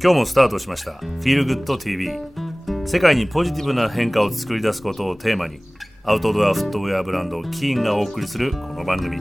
今日もスタートしました。Feel Good TV 世界にポジティブな変化を作り出すことをテーマにアウトドアフットウェアブランドキーンがお送りするこの番組。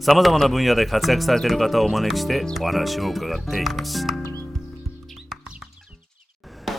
さまざまな分野で活躍されている方をお招きしてお話を伺っていきます。フ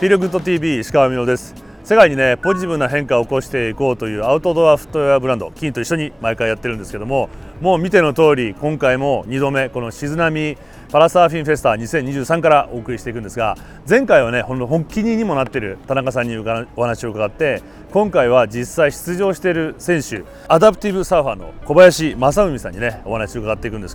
ィールグッド TV 石川美乃です。世界にねポジティブな変化を起こしていこうというアウトドアフットウェアブランドキーンと一緒に毎回やってるんですけどももう見ての通り今回も2度目この静波パラサーフィンフェスタ2023からお送りしていくんですが前回はねこの発起人にもなってる田中さんにお話を伺って今回は実際出場している選手アダプティブサーファーの小林征郁さんにねお話を伺っていくんです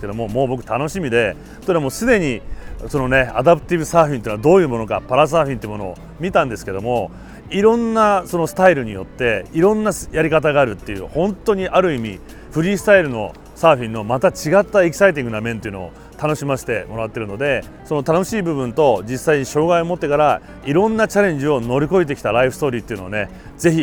けどももう僕楽しみでというのはもうすでにそのねアダプティブサーフィンというのはどういうものかパラサーフィンというものを見たんですけどもいろんなそのスタイルによっていろんなやり方があるっていう本当にある意味フリースタイルのサーフィンのまた違ったエキサイティングな面というのを楽しませてもらってるのでその楽しい部分と実際に障害を持ってからいろんなチャレンジを乗り越えてきたライフストーリーっていうのをねぜひ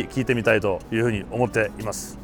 聞いてみたいというふうに思っています。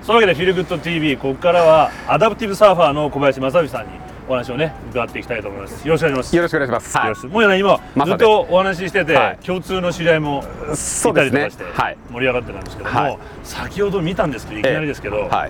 そのわけで「 Feel Good TV」ここからはアダプティブサーファーの小林征郁さんにお話をね伺っていきたいと思います。よろしくお願いします。よろしくお願いします。はい、もうね今ずっとお話ししてて、はい、共通の知り合いもいたりとかして盛り上がってたんですけども、はい、先ほど見たんですけどいきなりですけど、は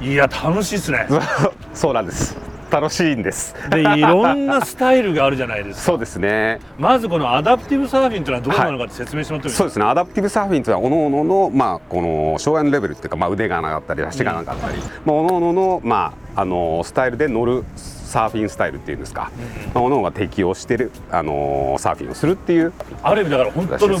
い、いや楽しいですね。そうなんです。楽しいんです。でいろんなスタイルがあるじゃないですか。そうですね。まずこのアダプティブサーフィンというのはどうなのかって説明してもらってもいそうですねアダプティブサーフィンというのはおのおののまあこの障害のレベルっていうかまあ腕がなかったり足がなかったり、うん、まあおのおののまああのスタイルで乗るサーフィンスタイルっていうんですか、うん、まあ、おのおのが適応してる、あのー、サーフィンをするっていう。ある意味だから本当に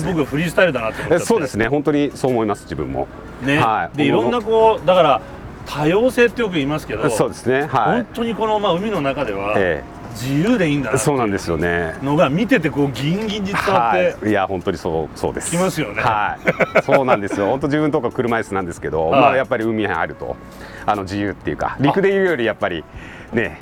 僕フリースタイルだなって思って。そうですね。本当にそう思います自分も。ね、はい、でいろんなこうだから多様性ってよく言いますけどそうですね、はい、本当にこの、まあ、海の中では、ええ。自由でいいんだなそうなんですよね。のが見ててこうギンギンに伝わって、はい、いや本当にそうそうです。きますよね。はい。そうなんですよ。本当自分とか車椅子なんですけど、はい、まあやっぱり海に入るとあの自由っていうか陸でいうよりやっぱりね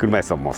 車椅子をも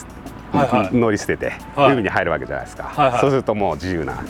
はいはい、乗り捨てて、海に入るわけじゃないですか、はいはい、そうするともう自由な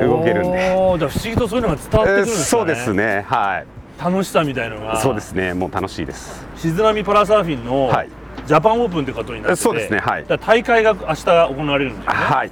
動けるんで。不思議とそういうのが伝わってくるんですね、そうですね。はい。楽しさみたいのが。そうですね。もう楽しいです。静波パラサーフィンの、はい、ジャパンオープンってことになってて。そうですね。はい。大会が明日行われるんですよね。はい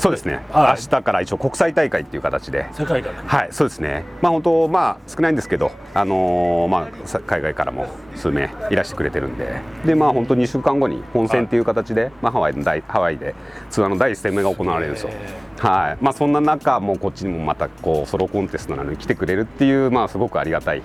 そうですね、はい、明日から一応国際大会っていう形で。世界はいそうですね。まあ本当まあ少ないんですけどあのー、まあ海外からも数名いらしてくれてるんで。でまあ本当2週間後に本戦っていう形で、はい、まあハワイの大ハワイでツアーの第一戦目が行われるんですよ。はい。まあそんな中もうこっちにもまたこうソロコンテストなのに来てくれるっていうまあすごくありがたい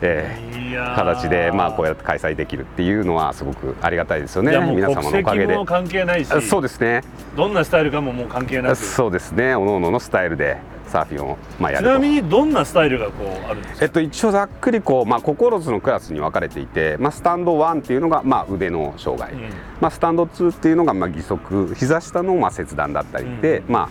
えー、形で、まあ、こうやって開催できるっていうのはすごくありがたいですよね。皆様のおかげで。関係ないし。そうですね。どんなスタイルかももう関係ないそうですね。おのおののスタイルでサーフィンを、まあ、やるちなみにどんなスタイルがこうあるんですか、えっと、一応ざっくりこう、まあ、9つのクラスに分かれていて、まあ、スタンド1っていうのが、まあ、腕の障害、うん、まあ、スタンド2っていうのが、まあ、義足。膝下の、まあ、切断だったりで、うん、ま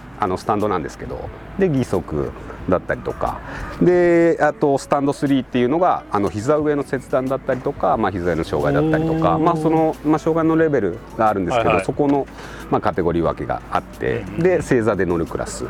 あ、あのスタンドなんですけどで義足だったりとか。であとスタンド3っていうのがあの膝上の切断だったりとか、まあ、膝上の障害だったりとか、まあそのまあ、障害のレベルがあるんですけど、はいはい、そこの、まあ、カテゴリー分けがあって、で正座で乗るクラス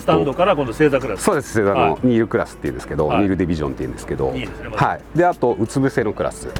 スタンドから今度正座クラス。そうです正座のニールクラスっていうんですけど、はい、ニールディビジョンっていうんですけど、はい、であとうつ伏せのクラス。はい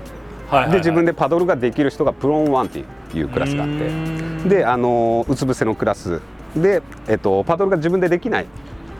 はいはい、で自分でパドルができる人がプロン1っていうクラスがあって。であのうつ伏せのクラス。で、えっと、パドルが自分でできない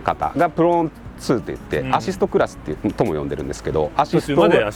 方がプロン2って言って、うん、アシストクラスってとも呼んでるんですけどアシストで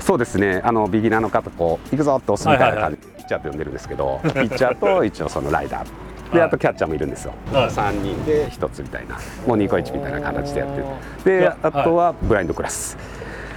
そうですね。あのビギナーの方こう行くぞって押すみたいな感じで、ピッチャーって呼んでるんですけど ピッチャーと一応そのライダーであとキャッチャーもいるんですよ、はい、3人で1つみたいな。もう2個1みたいな形でやってるであとはブラインドクラス、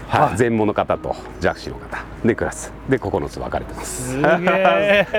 はい、全盲の方と弱視の方でクラス。で9つ分かれてます。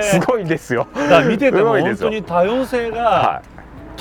すごいですよ。だから見てても本当に多様性が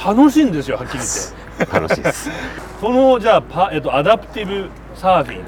楽しいんですよはっきり言って。楽しいです。このじゃあパ、えっと、アダプティブサーフィン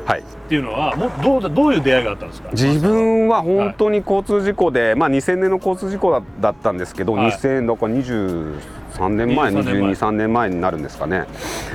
っていうのは、はい、もうどうどういう出会いがあったんですか？自分は本当に交通事故で、はい、まあ、2000年の交通事故だだったんですけど、はい、2000年だから23年前。22、3年前になるんですかね。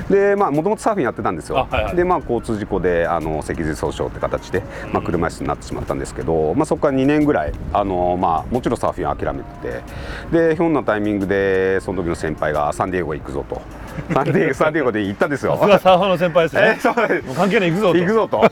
でまあもともとサーフィンやってたんですよ、はいはい、でまあ交通事故であの脊髄損傷って形で、まあ、車椅子になってしまったんですけど、まあ、そこから2年ぐらいあの、まあ、もちろんサーフィン諦めててでひょんなタイミングでその時の先輩がサンディエゴ行くぞと。サンディエゴ サンディエゴで行ったんですよ。サーファーの先輩ですね。えー、そうもう関係ない行くぞと。行くぞと。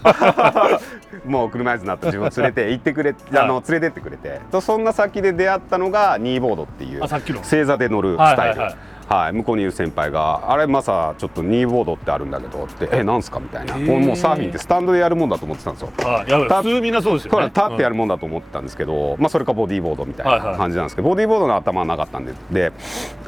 もう車椅子になった自分を連れて行ってくれ、あの連れてってくれてとそんな先で出会ったのがニーボードっていうあさっきの正座で乗るスタイル、はいはいはいはい、向こうにいる先輩が「あれマサちょっとニーボードってあるんだけど」って「えなんすか?」みたいな。もうサーフィンってスタンドでやるもんだと思ってたんですよ。あや普通みんなそうですよね。立ってやる、るもんだと思ってたんですけど、まあ、それかボディーボードみたいはいはない。感じなんですけど、ボディーボードの頭はなかったんでで、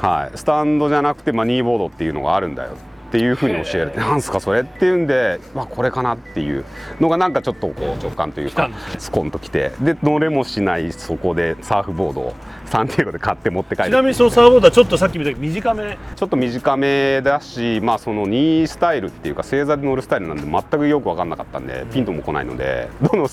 はい、スタンドじゃなくて、まあ、ニーボードっていうのがあるんだよっていうふうに教えられてなんすかそれっていうんで、まあ、これかなっていうのがなんかちょっとこう直感というかスコンときてで乗れもしないそこでサーフボードをサンディエゴで買って持って帰ってちなみにそのサーフボードはちょっとさっき見たけど短め。ちょっと短めだし、まあ、そのニースタイルっていうか正座で乗るスタイルなんで全くよく分かんなかったんでピントも来ないのでどの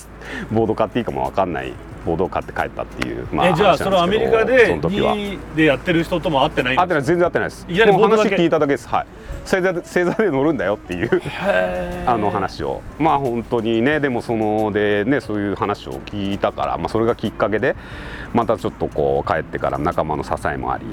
ボード買っていいかも分かんない。ボードを買って帰ったっていう、まえじゃあそのアメリカでその時は。2でやってる人とも会ってないん会ってない全然会ってないです。いきなりも話聞いただけです。はい。正座で正座で乗るんだよっていうあの話を。まあ本当にねでもそのでねそういう話を聞いたから、まあ、それがきっかけでまたちょっとこう帰ってから仲間の支えもあり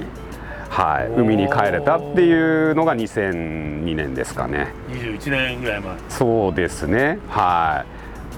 はい、海に帰れたっていうのが2002年ですかね。21年ぐらい前。そうですね。はい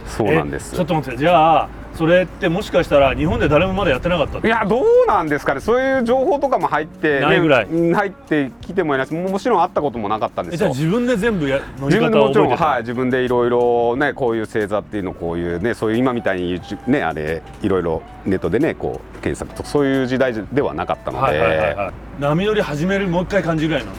そうなんです。えちょっと待ってじゃあそれってもしかしたら日本で誰もまだやってなかった？いやどうなんですかね。そういう情報とかも入って、ねないぐらい。入ってきてもいないしももちろん会ったこともなかったんですよ。自分で全部や自分でもちろん、はい、自分でいろいろねこういう星座っていうのこういうねそういう今みたいにねあれいろいろネットでねこう検索とそういう時代ではなかったので、はいはいはいはい。波乗り始めるもう一回感じぐらいのノ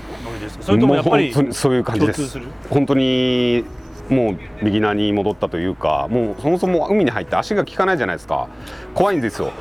リですか？それともやっぱりそういう感じです。共通する？本当にもうビギナーに戻ったというかもうそもそも海に入って足が効かないじゃないですか。怖いんですよ。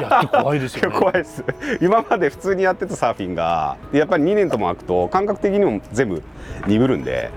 やって怖いですよね。怖いです。今まで普通にやってたサーフィンがやっぱり2年とも空くと感覚的にも全部鈍るんで。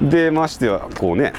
でましてはこうね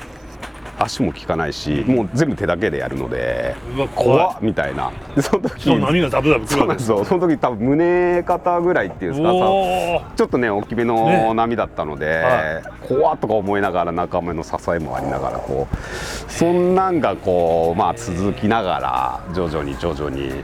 足も効かないしもう全部手だけでやるので怖っみたいな。でその時そう波がザブザブ来その時多分胸肩ぐらいっていうんですかさちょっとね大きめのね波だったので、は怖っとか思いながら仲間の支えもありながらこうそんなんがこうまあ続きながら徐々に徐々に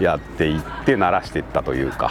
やっていって慣らしていったというか。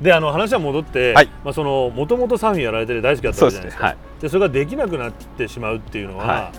であの話は戻って、はい。まあ、そのもともとサーフィンやられてて大好きだったわけじゃないですか。はい。でそれができなくなってしまうっていうのは、は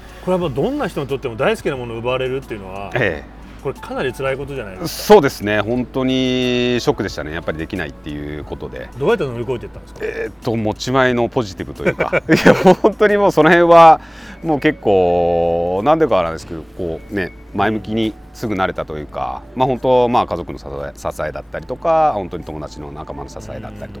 これはもうどんな人にとっても大好きなものを奪われるっていうのはえこれかなり辛いことじゃないえ、ですそうですね。本当にショックでしたね。やっぱりできないっていうことで。かどうやって乗り越えていったんですか？えーっと持ち前のポジティブというか。いや本当にもうその辺はもう結構なんでかなんですけどこうね前向きにすぐ慣れたというかまあ本当まあ家族の支え支えだったりとか本当に友達の仲間の支えだったりと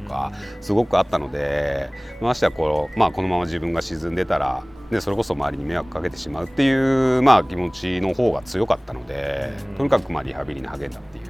かすごくあったのでましてはこう、まあ、このまま自分が沈んでたら、ね、それこそ周りに迷惑かけてしまうっていう、まあ、気持ちの方が強かったのでうんとにかくまあリハビリに励んだっていう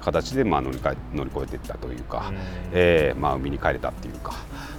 形でまあ乗り換え乗り越えていったというか。うんえーまあ、海に帰れたっていうか、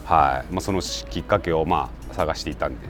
はい。まあ、そのきっかけを、まあ、探していたんで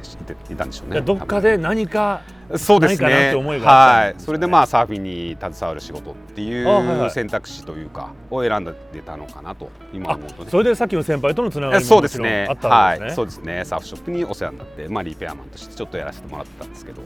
いたんでしょうね。どっかで何かそうですね。いはい、それでまあサーフィンに携わる仕事っていう選択肢というかを選んでたのかなと今あ思うとね。それでさっきの先輩とのつながりもそうですね。あったわけですね。はい、そうですね。サーフショップにお世話になって、まあ、リペアマンとしてちょっとやらせてもらってたんですけど、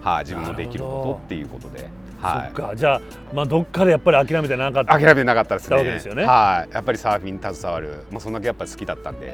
はい、自分のできることっていうことで、はい。そっか。じゃあ、まあ、どっかでやっぱり諦めてなかった。諦めなかったですね。わけですよね。はい、やっぱりサーフィンに携わる、まあ、そんだけやっぱり好きだったんで。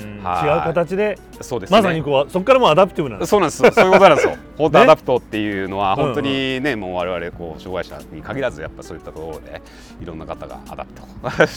うん。違うはい形でそうですね。まさにこうそこからもうアダプティブな。そうなんですそういうことなんですよ。本当ねアダプトっていうのはうんうん。本当にね、もう我々こう障害者に限らずやっぱそういったところでいろんな方がアダプト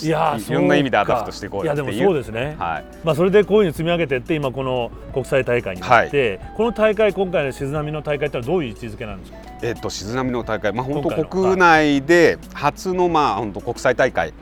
いやー いろんな意味でアダプトしていこう。いやでもそうですね、はい。まあ、それでこういうふうに積み上げていって今この国際大会になって、この大会今回の静波の大会ってのはどういう位置づけなんですか？えっと静波の大会まあ本当国内で初のまあ本当国際大会っ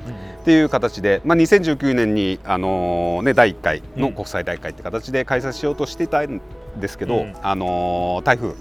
ていう形で、まあ、2019年に、あのーね、第1回の国際大会って形で開催しようとしてたんですけど、うん。あのー台風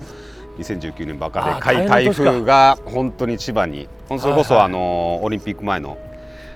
2019年ばかあで台風が本当に千葉にそれこそ、あのーオリンピック前の、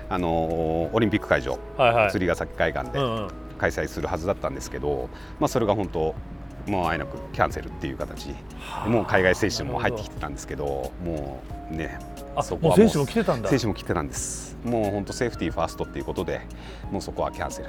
あのーオリンピック会場はいはい。釣ヶ崎海岸で開催するはずだったんですけど、まあ、それが本当もうあえなくキャンセルっていう形。もう海外選手も入ってきてたんですけどもうねあそこはもう選手も来てたんだ。選手も来てたんです。もう本当セーフティーファーストっていうことでもうそこはキャンセル。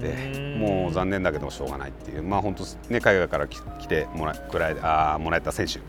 でもう残念だけどしょうがないっていう。まあ本当ね海外から来来てもらくらいあーもらえた選手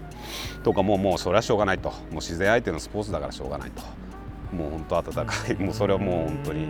とかももうそれはしょうがないと。もう自然相手のスポーツだからしょうがないと。もう本当温かい。もうそれはもう本当に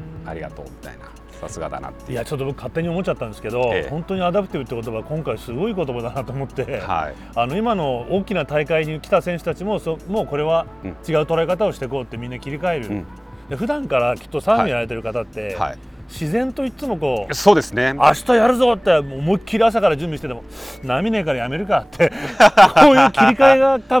ありがとうみたいなさすがだなっていやちょっと僕勝手に思っちゃったんですけど、ええ。本当にアダプティブって言葉今回すごい言葉だなと思って、はい。あの今の大きな大会に来た選手たちもそもうこれはうん。違う捉え方をしていこうってみんな切り替える、うん。で普段からきっとサーフィンやられてる方って、はい自然といつもこうそうですね。明日やるぞって思いっきり朝から準備してても波ねえからやめるかって こういう切り替えが多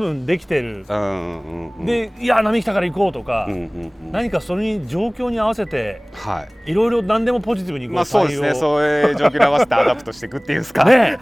分できてる、うんうんうんでいや波来たから行こうとか、うんうんうん。何かそれに状況に合わせてはい。いろいろ何でもポジティブにこうまあそうですね。そういう状況に合わせてアダプトしていくっていうんですか。ね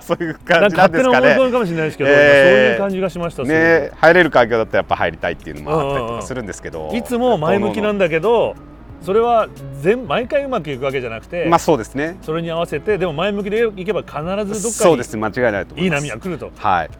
そういう感じなんか勝手なですかもしれないですけど、ええそういう感じがしました、ね入れる環境だったらやっぱ入りたいっていうのもあったりとかするんですけど。くいつも前向きなんだだけどそれは全毎回うまくいくわけじゃなくて、まあそうですね。それに合わせてでも前向きでいけば必ずどっかそうです。間違いないといい波が来ると。はい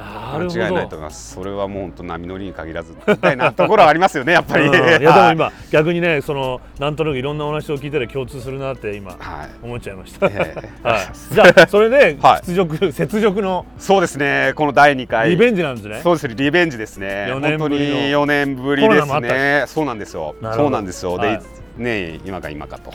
間違いないとど思います。それはもう本当波乗りに限らずみたいなところはありますよねやっぱり。うん。いやでもはい。今逆にねそのなんとなくいろんなお話を聞いたら共通するなって今はい。思っちゃいました、ええ。はい、じゃあそれではい。屈辱、雪辱のそうですね。この第2回。リベンジなんですね、そうですリベンジですね。四年ぶりの。本当に4年ぶりですね。そうなんですよ。そうなんですよ、はい。でね今か今かと。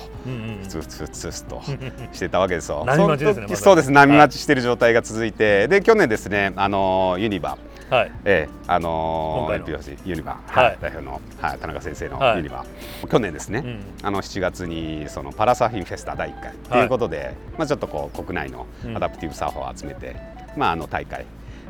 ふつふつふつふつとしてたわけですよ。波待ちですねそうです波待ちしてる状態が続いて、で去年ですねあのユニバ。はい。ええあのー、ユニバ、はい。はい、代表の、はい、田中先生のはい。ユニバ、去年ですね、うん。あの7月にそのパラサーフィンフェスタ第1回。とい。うことで、まあ、ちょっとこう国内のうん。アダプティブサーファーを集めて、まあ、あの大会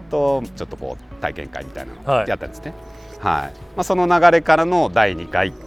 とちょっとこう体験会みたいなのをはい。やったんですね。はい。まあ、その流れからの第2回うん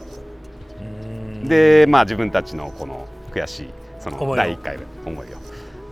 で、まあ、自分たちのこの悔しいその第1回の思いを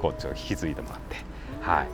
コーチを引き継いでもらって、はい、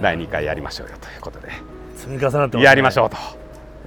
第2回やりましょうよということで。積み重なってね。やりましょうと。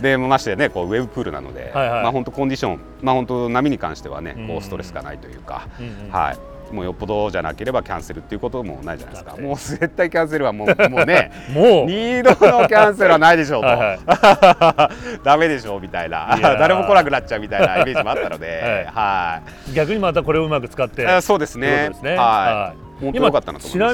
でましてやねこうウェブプールなので、はいはい。まあ本当コンディションまあ本当波に関してはねうん。こうストレスがないというか、うんうん。はいもうよっぽどじゃなければキャンセルっていうこともないじゃないですか。もう絶対キャンセルはもう もうねもう。二度のキャンセルはないでしょうと。はい。はいダメでしょうみたいな。い誰も来なくなっちゃうみたいなイメージもあったので、はい。逆にまたこれをうまく使って。あそうですね。ね。はい今良かったなと思ちな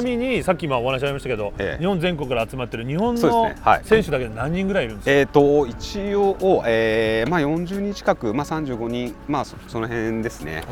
みにさっき今お話ありましたけど、ええ。日本全国から集まってる日本の選手だけで何人ぐらいいるんですか、えー、と一応、えーまあ、40人近く、まあ、35人、まあ、そその辺ですね。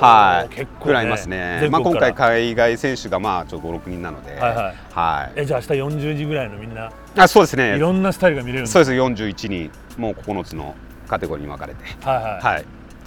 はい、結構、ぐらいいますね。まあ、今回海外選手がまあちょっと5、6人なので、はいはい。はい。えじゃあ明日40時ぐらいのみんなあそうですね。いろんなスタイルが見れるそうです。41人、もう9つのカテゴリーに分かれて、はいはい、はい、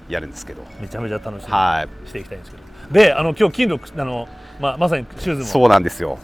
やるんですけど、めちゃめちゃ楽しみはにしていきたいんですけど、であの今日金土あの、まあ、まさにシューい、ズも。そうなんですよ。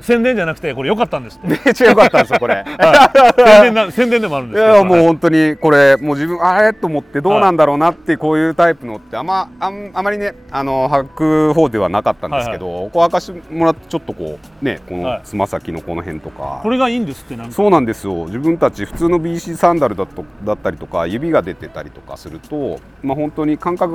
宣伝じゃなくてこれ良かったんです。めっちゃ良かったんですよ、これ。宣伝な宣伝でもあるんいですけどやもう本当にこれもう自分あれと思ってどうなんだろうなってこういうタイプのってあんまあんあまりねあの履く方ではなかったんですけど、こう明かしてもらってちょっとこうねこはい。のつま先のこの辺とか、これがいいんですってなんか。そうなんですよ。自分たち普通の BC サンダルだとだったりとか指が出てたりとかするとまあ本当に感覚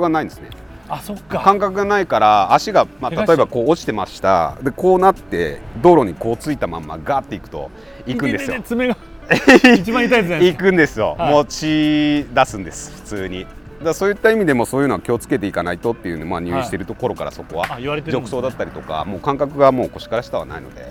がないんですねあそっか。感覚がないから足が、まあ、例えばこう落ちてました。でこうなって道路にこうついたまんまガーっていくと行くんですよ。爪が 一番痛いやつ行くんですよ、はい。もう血出すんです普通に。だそういった意味でもそういうのは気をつけていかないとっていうのまあ入院しているところからそこはあ言われてるんですね。褥瘡だったりとかもう感覚がもう腰から下はないので、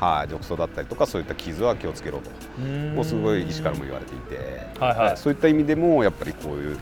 はい、褥瘡だったりとかそういった傷は気をつけろと。もうすごい医師からも言われていて、はい。はいそういった意味でもやっぱりこういっ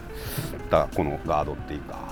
たこのガードっていうか、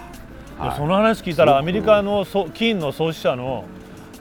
はい。その話聞いたらアメリカのそ金の創始者の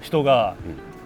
人が、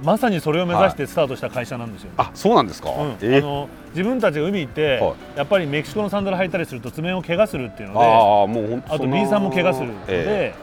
まさにそれを目指してスタートした会社なんですよ。あそうなんですか、うん。えあの自分たちが海行って、はやっぱりメキシコのサンダル履いたりすると爪を怪我するっていうのでああもう本当あと B さんも怪我するので、え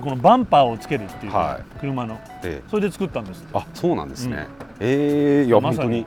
このバンパーをつけるっていう車の。ええ。えそれで作ったんですあそうなんですね、ええいやまさ本当にに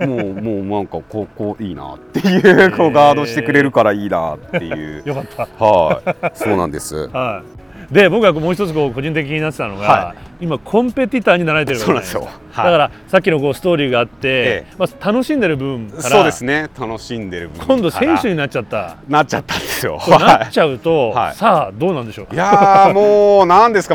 もうもうなんかこうこういいなっていうこうガードしてくれるからいいなっていう。よかった。はい。そうなんです。はい、で僕がもう一つこう個人的になってたのが、は今コンペティターになられてるそうなんですよ。はい。だからさっきのこうストーリーがあって、えまあ、楽しんでる部分からそうですね。楽しんでる部分今度選手にになっちゃった。なっちゃったんですよ。なっちゃゃうと、はい。さあどうなんでしょういやーもうなんですか？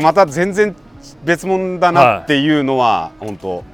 また全然別物だなっていうのは本当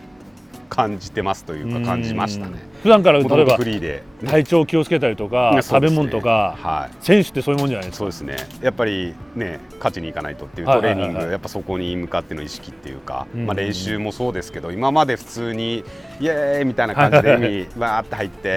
感じてますというか感じましたね。普段から例えばフリーで、体調気をつけたりとか、ね。食べ物とか、はい。選手ってそういうもんじゃないですか。そうですね。やっぱりね勝ちにいかないとっていうトレーニングやっぱそこに向かっての意識っていうか、うん。まあ、練習もそうですけど今まで普通にイエーイみたいな感じで海わーって入ってイ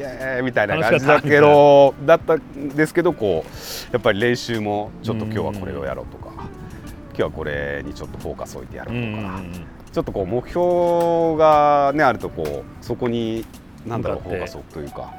エーイみたいな感じだけどだったんですけどこうやっぱり練習もちょっと今日はこれをやろうとか今日はこれにちょっとフォーカスを置いてやろうとか、ちょっとこう目標が、ね、あるとこうそこに何だろうフォーカスをというか、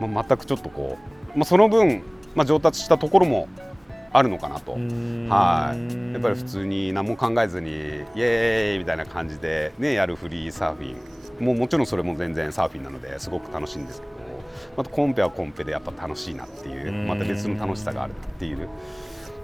まあ、全くちょっとこう、まあ、その分、まあ、上達したところもあるのかなと。はい、やっぱり普通に何も考えずにイエーイみたいな感じで、ね、やるフリーサーフィン。もうもちろんそれも全然サーフィンなのですごく楽しいんですけどまたコンペはコンペでやっぱ楽しいなっていうまた別の楽しさがあるっていう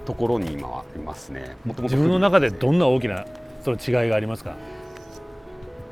ところに今はいますね。もともと自分の中でどんな大きなその違いがありますか？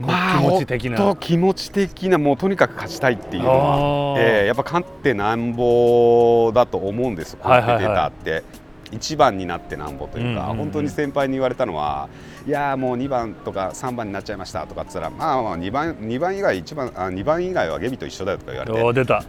まあ、気持ち的な。気持ち的なもうとにかく勝ちたいっていうのあは、ー。えーやっぱ勝ってなんぼだと思うんですこうやって。出たって、一番になってなんぼというか、本当に先輩に言われたのはいやーもう2番とか3番になっちゃいましたとかっつったらまあまあ2番二番以外一番あ2番以外はゲビと一緒だよとか言われて出た、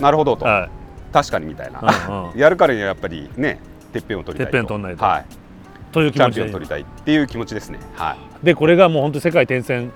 なるほどと、は確かにみたいな、うんうん。やるからにはやっぱりねてっぺんを取りたいと。てっぺん取んないと。はい、い、という気チャ持ちでンピオン取りたいっていう気持ちですね。はでこれがもう本当世界転戦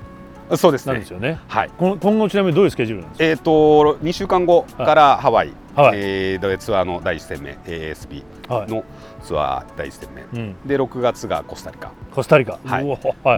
いそうですね。なんですよね。はい。この今後ちなみにどういうスケジュールなんですか？えー、と2週間後からハワイ、ハワイえーでツアーの第1戦目 ASB はい。のツアー第1戦目、うん、で6月がコスタリカ、コスタリカ、はい。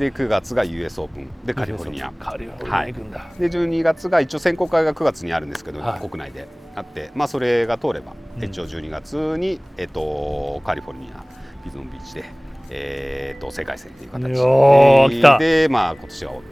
で9月が US オープン。でカリフォルニア。カリフォルニア行くんだ、で12月が一応選考会が9月にあるんですけど、はい。国内であって、まあ、それが通れば、うん。一応12月に、えっとカリフォルニアビゾンビーチで、えー、と世界戦っていう形。よー来た。で、まあ、今年は終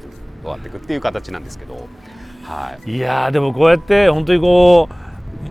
わっていくっていう形なんですけど、はい、いやーでもこうやって本当にこう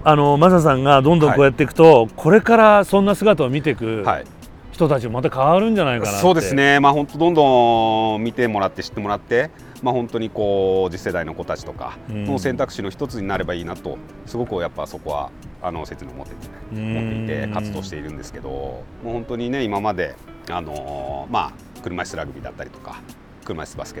あのマサさんがどんどんこうやっていくと、これからそんな姿を見ていくはい。人たちもまた変わるんじゃないかなって。そうですね、まあ、本当どんどん見てもらって知ってもらって、まあ、本当にこう次世代の子たちとかうん。の選択肢の一つになればいいなとすごくやっぱそこはあの切に思ってて、うん思っていて活動しているんですけどもう本当にね今まであのまあ車椅子ラグビーだったりとか車椅子バスケ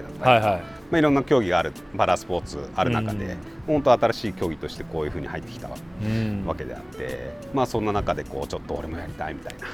だったりはいはい。まあ、いろんな競技があるパラスポーツある中で、うん。本当新しい競技としてこういうふうに入ってきたわけであって、まあそんな中でこうちょっと俺もやりたいみたいな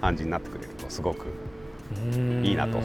感じになってくれるとすごくうん。いいなと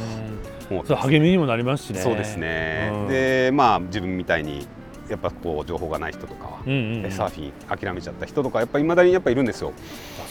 思ってそう励みにもなりますしね。そうですね、うん。でまあ自分みたいにやっぱこう情報がない人とかは、うんうんうん。サーフィン諦めちゃった人とかやっぱりいまだにやっぱいるんですよ。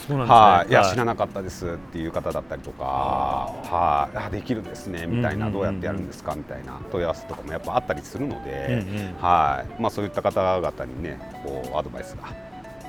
すね。はい、い。やはい知らなかったですっていう方だったりとか、はい、あできるんですねみたいな、うんうんうんうん。どうやってやるんですかみたいな問い合わせとかもやっぱあったりするので、うんうん。はい、まあそういった方々にねこうアドバイスが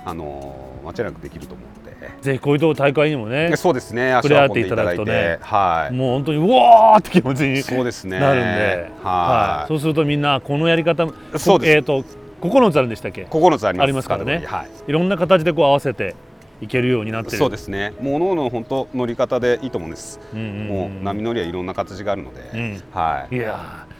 あの間違いなくできると思うので。ぜひこういう大会にもねでそうですね、足触れ合って、ていただくとねはい、もう本当にうわーって気持ちにそうですね。なるんで、はい、そうするとみんなこのやり方もそうです。えっ、と9つあるんでしたっけ？9つあります。ありますからね。はい、いろんな形でこう合わせていけるようになってる。そうですね。ものの本当乗り方でいいと思うんです。うんうんうん。もう波乗りはいろんな形があるので、うん。はい。いやー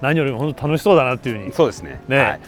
何よりも本当楽しそうだなっていうふうに。そうですね。ね、はい。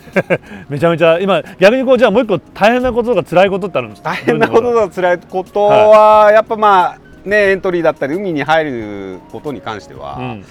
めちゃめちゃ今逆にこうじゃあもう一個大変なこととか辛いことってあるんですか？大変なことだ辛いことは、やっぱまあねエントリーだったり海に入ることに関しては、うん、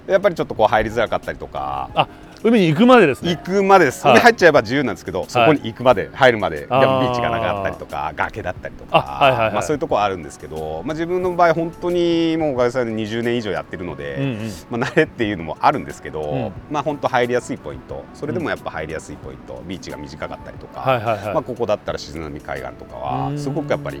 やっぱりちょっとこう入りづらかったりとか。あ海に行くまでですね。行くまでです、はい。海入っちゃえば自由なんですけど、そこに行くまで入るまで、ビーチがなかったりとか崖だったりとか、あはいはいはい。まあ、そういうところはあるんですけど、まあ、自分の場合本当にもうおかげさまで20年以上やってるので、うんうん。まあ、慣れっていうのもあるんですけど、ん。まあ本当入りやすいポイント。それでもやっぱ入りやすいポイント、ビーチが短かったりとか、はいはいはい、まあ、ここだったら静波海岸とかうん。はすごくやっぱり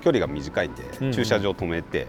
距離が短いんで、うん。駐車場止めて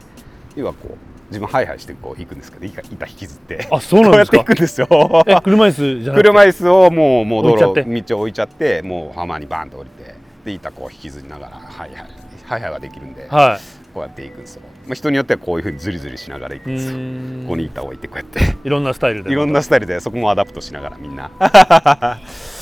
要はこう自分ハイハイしてこう行くんですけど板板引きずって。あそうなんですか？行くんですよ。え車椅子じゃ車椅子をもうもう道路道を置いちゃってもう浜にバーンと降りてで板こう引きずりながらはいはいはいはいができるんで、はこうやって行くんですよ、まあ、人によってはこういうふうにズリズリしながら行くんですよ。うん。ここに板を置いてこうやって。いろんなスタイルで。いろんなスタイルでそこもアダプトしながらみんな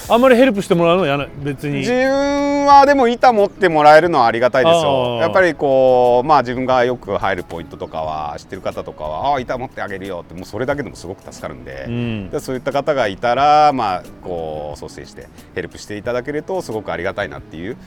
あんまりヘルプしてもらうのはやな別に。自分はでも板持ってもらえるのはありがたいですよ。やっぱりこうまあ自分がよく入るポイントとかは知ってる方とかはああ板持ってあげるよってもうそれだけでもすごく助かるんで、うん。でそういった方がいたら、まあ、こう率先してヘルプしていただけるとすごくありがたいなっていう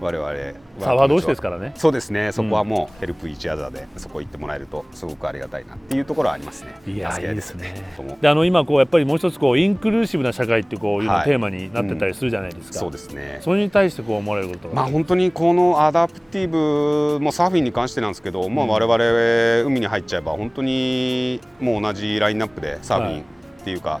我々はサーファー同士ですからね。そうですね。そこはもう help each other でそこ行ってもらえるとすごくありがたいなっていうところはありますね。いやいいですね。であの今こうやっぱりもう一つこうインクルーシブな社会ってこうい。うテーマになってたりするじゃないですか、そうですね。それに対してこう思われることがまあ本当にこのアダプティブもサーフィンに関してなんですけど、まあ我々海に入っちゃえば本当にもう同じラインナップでサーフィンっていうか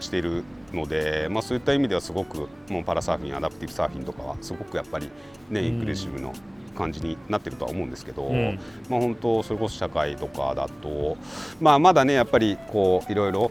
しているので、まあそういった意味ではすごくもうパラサーフィンアダプティブサーフィンとかはすごくやっぱりねインクルーシブの感じになってるとは思うんですけど、うん。まあ本当それこそ社会とかだとまあまだねやっぱりこういろいろ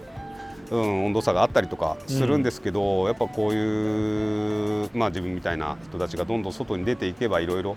うん、温度差があったりとかするんですけど、やっぱこういう、まあ、自分みたいな人たちがどんどん外に出ていけばいろいろ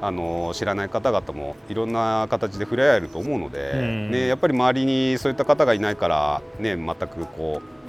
あの知らない方々もいろんな形で触れ合えると思うので、うん。ね、やっぱり周りにそういった方がいないから、ね、全くこう、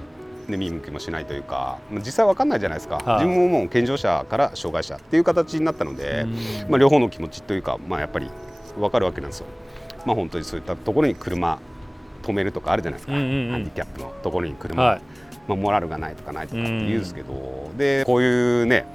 ね、見向きもしないというかまあ実際わかんないじゃないですか、はい。自分ももう健常者から障害者っていう形になったので、うん。まあ、両方の気持ちというか、まあ、やっぱり分かるわけなんですよ。まあ、本当にそういったところに車止めるとかあるじゃないですか、うんうんうん。ハンディキャップのところに車、はい。まあ、モラルがないとかないとかって言うんですけど、でこういうね、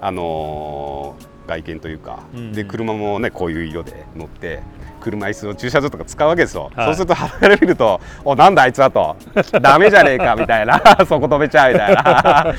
あのー外見というか、うんうん。で車もねこういう色で乗って車椅子を駐車場とか使うわけですよ、はい。そうすると肌から見ると「おなんだあいつは」と「ダメじゃねえか」みたいな「そこ止めちゃう」みたいな。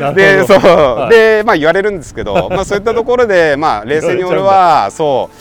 なでそう、はい。でまあ言われるんですけど、まあそういったところでまあ冷静に俺はそう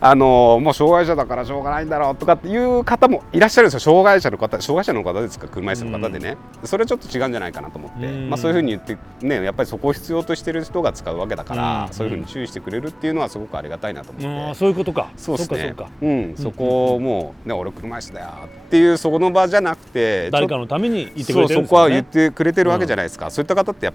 あのもう障害者だからしょうがないんだろうとかっていう方もいらっしゃるんですよ。障害者の方障害者の方ですか？車椅子の方でね、それはちょっと違うんじゃないかなと思って、うん。まあそういうふうに言ってねやっぱりそこを必要としてる人が使うわけだから、うん。そういうふうに注意してくれるっていうのはすごくありがたいなと思って。そういうことか。そうですね。そうん、そこをもう、ね、俺車椅子だよっていうそこの場じゃなくて誰かのために言ってくれてるね。そこは言ってくれてるわけじゃないですか、そういった方ってやっ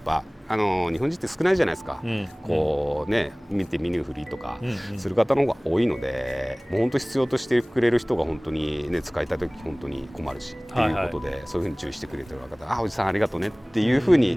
ぱあの日本人って少ないじゃないですか、うん。こうね見て見ぬふりとかうんうん。する方の方が多いので、もう本当必要としてくれる人が本当にね使いたい時本当に困るしっていうことで、そういうふうに注意してくれてる方あおじさんありがとうねっていうふうに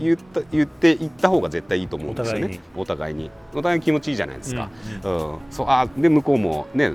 言った言って言った方が絶対いいと思うんですよね。お互いに。お互いに。気持ちいいじゃないですか、うん。そうあで向こうもね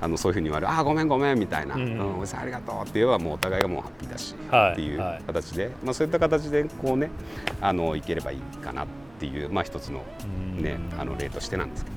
あのそういうふうに言われるあごめんごめんみたいな、ううんんおじさんありがとうって言えばもうお互いがもうハッピーだし、はいっていうはい。形で、まあ、そういった形でこうねあのいければいいかなっていう、まあ、一つの,、ね、あの例としてなんですけど。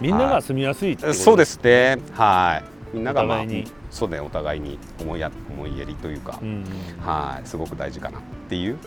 みんなが住みやすいってことそうですね。はい。みんなが、まあお互いに。そうねお互いに思いや思いやりというか、うんはい。すごく大事かなっていう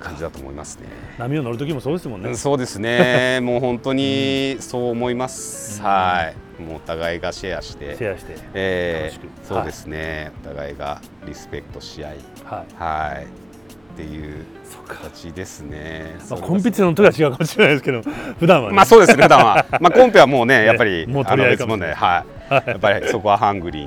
感じだと思いますね。波を乗る時もそうですもんね。そうですね。もう本当にそう思います、うん。はいもうお互いがシェアしてシェアしてえーそうですね、お互いがリスペクトし合い。はい。はい。っていう形ですね。まあコンピティションの時は違うかもしれないですけど 普段はね。まあそうですね。普段は。まあコンペはもうねやっぱりもう取り合いかも別問題はい。やっぱりそこはハングリー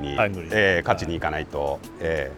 に ー。えー勝ちに行かないと、え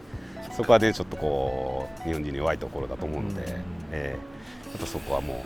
ー。そこはねちょっとこう日本人に弱いところだと思うので、うん。えー。ちょっとそこはもう。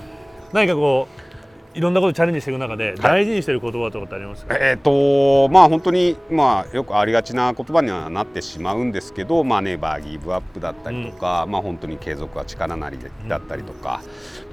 何かこういろんなことにチャレンジしていく中で大事にしている言葉とかってありますか、えーとまあ本当に、まあ、よくありがちな言葉にはなってしまうんですけど、まあ、ネバーギブアップだったりとか、まあ、本当に継続は力なりだったりとか、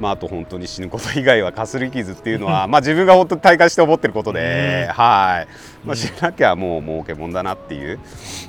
まあ、あと本当に死ぬこと以外はかすり傷っていうのは、まあ、自分が本当に体感して思ってることで、はい。まあ、しなきゃもう儲けもんだなっていう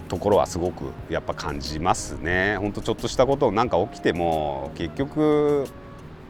ところはすごくやっぱ感じますね。本当ちょっとしたことなんか起きても結局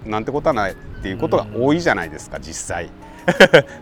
なんてことはないっていうことが多いじゃないですか、実際。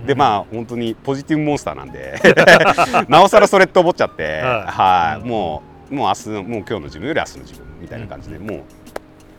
でまあ本当にポジティブモンスターなんで。なおさらそれって思っちゃって、はい。はい、もうもう明日のもう今日の自分より明日の自分みたいな感じで、もう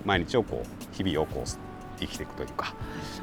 毎日をこう日々をこう生きていくというか、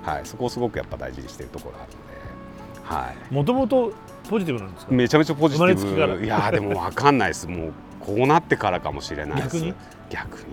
はい、そこをすごくやっぱ大事にしているところがあるので、はい、もともとポジティブなんですか？めちゃめちゃポジティブ。いやーでも分かんないです。もうこうなってからかもしれないです。逆に？逆に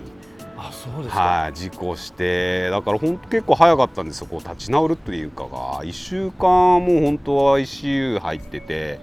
あそうですか、はい、事故してだから本当結構早かったんですよこう立ち直るっていうかが。1週間もう本当は ICU 入ってて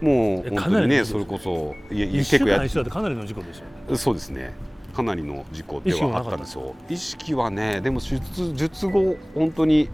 もうえ本当にねそれこそいや一週間結構やってかなりの事故ですよね。そうですね。かなりの事故ではあったんですよ。意識はねでも術術後本当に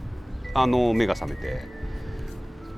あの目が覚めて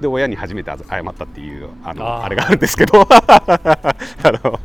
で親に初めて謝ったっていうあのあれがあるんですけど。あの。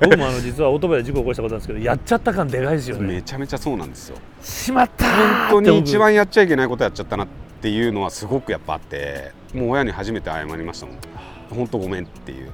僕もあの実はオートバイで事故を起こしたことなんですけどやっちゃった感でかいですよね。めちゃめちゃそうなんですよ。しまった本当に一番番やっちゃいけないことやっちゃったなっていうのはすごくやっぱあってもう親に初めて謝りましたもん。本当ごめんっていう。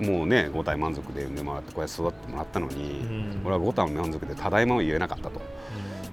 もうね5体満足で産んでもらってこうやって育ってもらったのに、うん。俺は5体満足でただいまを言えなかったと。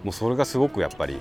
もうそれがすごくやっぱり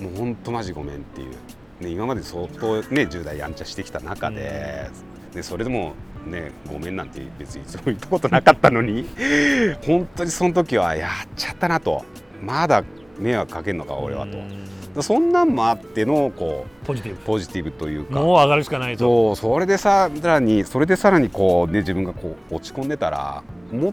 もう本当マジごめんっていうね、今まで相当、ね、10代やんちゃしてきた中で、でそれでも、ね、ごめんなんて別にいつも言ったことなかったのに 本当にその時はやっちゃったなと。まだ迷惑かけるのか俺はと。そんなんもあってのこうポジティブ。ポジティブというか。もう上がるしかないと。そうそれでさらにそれでさらにこう、ね、自分がこう落ち込んでたらもっ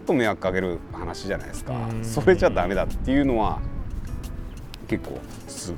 と迷惑かける話じゃないですか。それじゃダメだっていうのは結構すぐ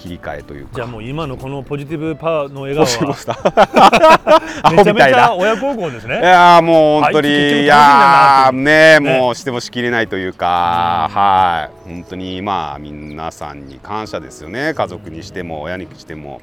切り替えというか。じゃあもう今のこのポジティブパワーの笑顔は。めちゃめちゃ親孝行ですね。いやもう本当にいやねもうしてもしきれないというか、はい。本当にまあ皆さんに感謝ですよね。家族にしても親にしても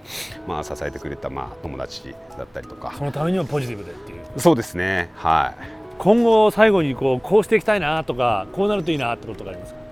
まあ支えてくれたまあ友達だったりとか。そのためにはポジティブでっていう。そうですね。はい。今後最後にこうこうしていきたいなとかこうなるといいなってことがありますか？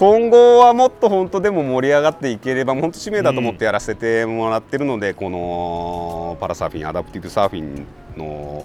今後はもっと本当でも盛り上がっていければ本当使命だと思ってやらせてもらってるので、うん、このパラサーフィンアダプティブサーフィンの、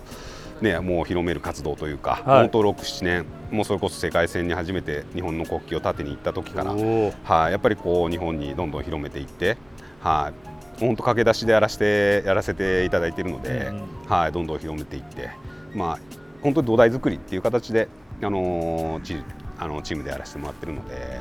ね、もう広める活動というか、はい、本当67年もうそれこそ世界戦に初めて日本の国旗を立てに行った時からはい、やっぱりこう日本にどんどん広めていってはい。本当駆け出しでやらせてやらせていただいているので、うん、はい、どんどん広めていってまあ本当に土台作りっていう形であのーあのチームでやらせてもらってるので、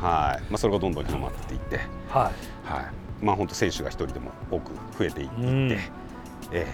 はい。まあ、それがどんどん広まっていって、はい。はい。まあ、本当選手が一人でも多く増えていって、うん、ええ。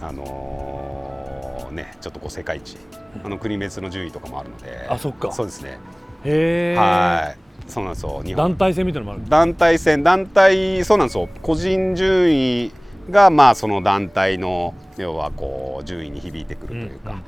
あのー、ね、ちょっとこう世界一、あの国別の順位とかもあるので、あそっか。そうですね。へはい。そうなんですよ。団体戦みたいなのもある団体戦。団体そうなんですよ。個人順位がまあその団体の要はこう順位に響いてくるというか、うんうん、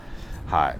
はい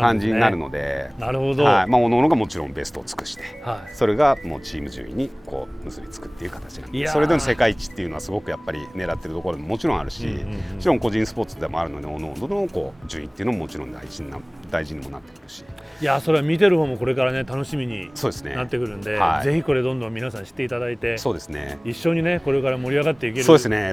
感じになるので。なるほど、はい。まあ、おのおのがもちろんベストを尽くして、はい、それがもうチーム順位にこう結びつくっていう形なんでそれでの世界一っていうのはすごくやっぱり狙ってるところももちろんあるし、うんうんうん、もちろん個人スポーツでもあるのでおのおののこう順位っていうのももちろん大事な大事にもなってくるし。いやそれは見てる方もこれからね楽しみになってくるんで、ねはい、ぜひこれどんどん皆さん知っていただいてそうですね。一緒にねこれから盛り上がっていけるそうですね。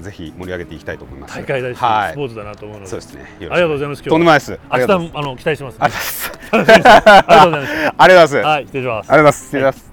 ぜひ盛り上げていきたいと思います。大会だし、はい、スポーツだなと思うので。そうですね。ありがとうございますとんでもないです。明日あの期待します、ね、ありがとうございます。ありがとうございます。ありがとうございます。はい、失礼します。ありがとうございます。失礼します。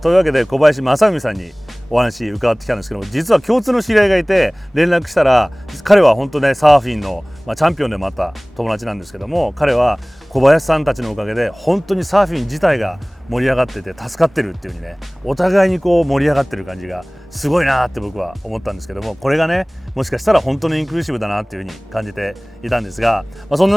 というわけで小林正文さんにお話伺ってきたんですけども実は共通の知り合いがいて連絡したら彼は本当ねサーフィンの、まあ、チャンピオンでもあった友達なんですけども彼は小林さんたちのおかげで本当にサーフィン自体が盛り上がってて助かってるっていう風にねお互いにこう盛り上がってる感じがすごいなって僕は思ったんですけどもこれがねもしかしたら本当のインクルーシブだなっていう風に感じていたんですが、まあ、そんな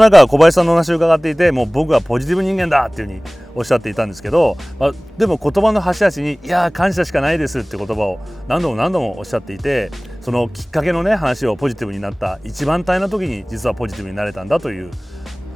中小林さんのお話を伺っていてもう僕はポジティブ人間だっていう風におっしゃっていたんですけど、まあ、でも言葉の端々に「いや感謝しかないです」って言葉を何度も何度もおっしゃっていてそのきっかけのね話をポジティブになった一番大変な時に実はポジティブになれたんだという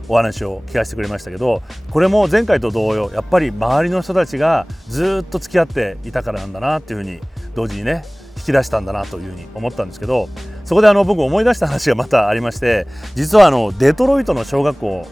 お話を聞かせてくれましたけどこれも前回と同様やっぱり周りの人たちがずっと付き合っていたからなんだなっていうふうに同時にね引き出したんだなというふうに思ったんですけどそこであの僕思い出した話がまたありまして実はあのデトロイトの小学校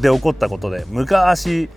で起こったことで昔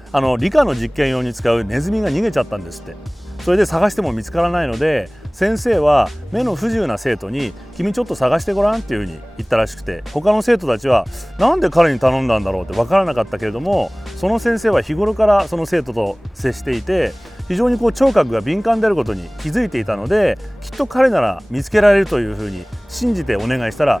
あの理科の実験用に使うネズミが逃げちゃったんですって。それで探しても見つからないので先生は目の不自由な生徒に「君ちょっと探してごらん」っていうふうに言ったらしくて他の生徒たちは何で彼に頼んだんだろうって分からなかったけれどもその先生は日頃からその生徒と接していて非常にこう聴覚が敏感であることに気づいていたのできっと彼なら見つけられるというふうに信じてお願いしたら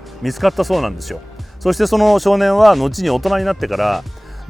見つかったそうなんですよ。そしてその少年は後に大人になってから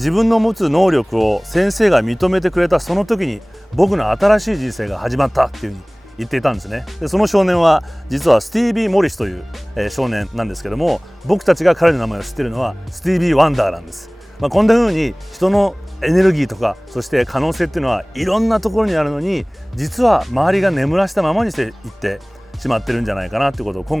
自分の持つ能力を先生が認めてくれたその時に僕の新しい人生が始まったっていうふうに言っていたんですね。でその少年は実はスティービー・モリスという、えー、少年なんですけども僕たちが彼の名前を知ってるのはスティービー・ワンダーなんです、まあ、こんな風に人のエネルギーとかそして可能性っていうのはいろんなところにあるのに実は周りが眠らしたままにしていってしまってるんじゃないかなってことを今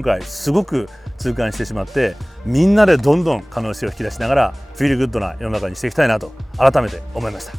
回すごく痛感してしまってみんなでどんどん可能性を引き出しながら feel good な世の中にしていきたいなと改めて思いました。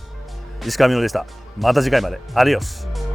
石川實でした。また次回まで。 Adiós。